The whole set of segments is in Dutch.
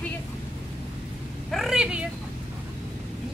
Rivier. Rivier.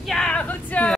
Ja, goed zo.